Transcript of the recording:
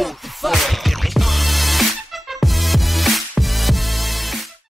Boom.